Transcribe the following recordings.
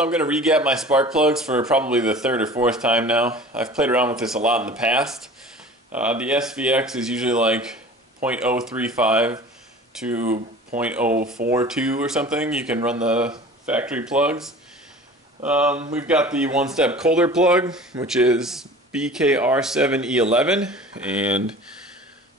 So I'm going to re-gap my spark plugs for probably the third or fourth time now. I've played around with this a lot in the past. Uh, the SVX is usually like 0.035 to 0.042 or something. You can run the factory plugs. Um, we've got the one step colder plug, which is BKR7E11, and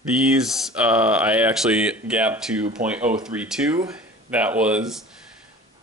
these uh, I actually gapped to 0.032. That was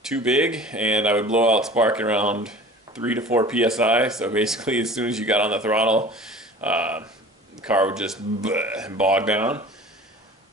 too big and I would blow out spark around 3 to 4 psi so basically as soon as you got on the throttle uh, the car would just bog down.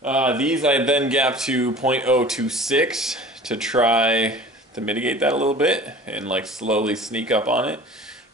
Uh, these I then gapped to 0.026 to try to mitigate that a little bit and like slowly sneak up on it.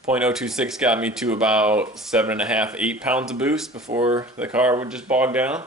0.026 got me to about seven and a half, eight pounds of boost before the car would just bog down.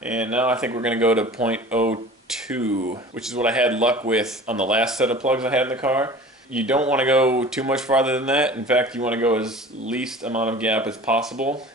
And now I think we're going to go to 0.02 two, which is what I had luck with on the last set of plugs I had in the car. You don't want to go too much farther than that. In fact, you want to go as least amount of gap as possible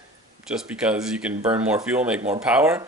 just because you can burn more fuel, make more power.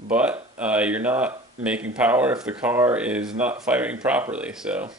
But uh, you're not making power if the car is not firing properly. So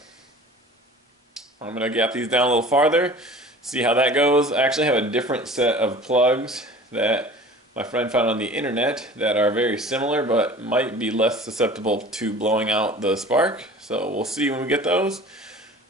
I'm going to gap these down a little farther, see how that goes. I actually have a different set of plugs that my friend found on the internet that are very similar but might be less susceptible to blowing out the spark. So we'll see when we get those.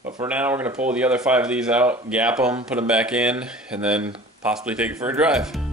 But for now, we're going to pull the other five of these out, gap them, put them back in, and then possibly take it for a drive.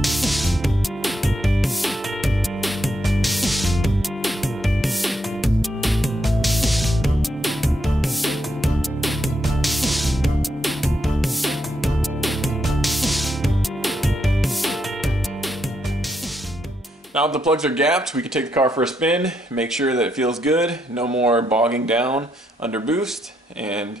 Now that the plugs are gapped, we can take the car for a spin, make sure that it feels good, no more bogging down under boost, and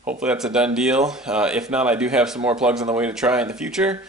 hopefully that's a done deal. Uh, if not, I do have some more plugs on the way to try in the future,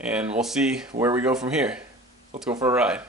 and we'll see where we go from here. Let's go for a ride.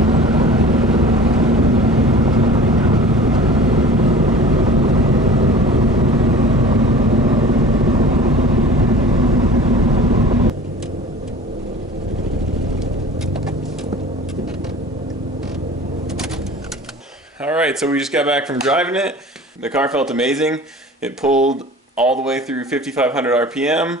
Right, so we just got back from driving it. The car felt amazing. It pulled all the way through 5,500 RPM.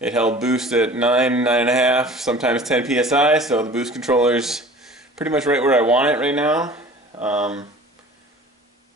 It held boost at 9, 9.5, sometimes 10 PSI, so the boost controller's pretty much right where I want it right now. Um,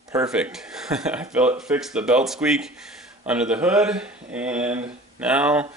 perfect. I fixed the belt squeak under the hood, and now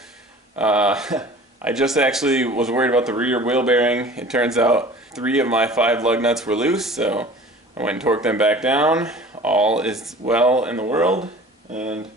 uh, I just actually was worried about the rear wheel bearing. It turns out Three of my five lug nuts were loose, so I went and torqued them back down. All is well in the world, and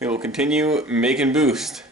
we will continue making boost.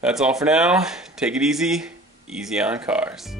That's all for now. Take it easy. Easy on cars.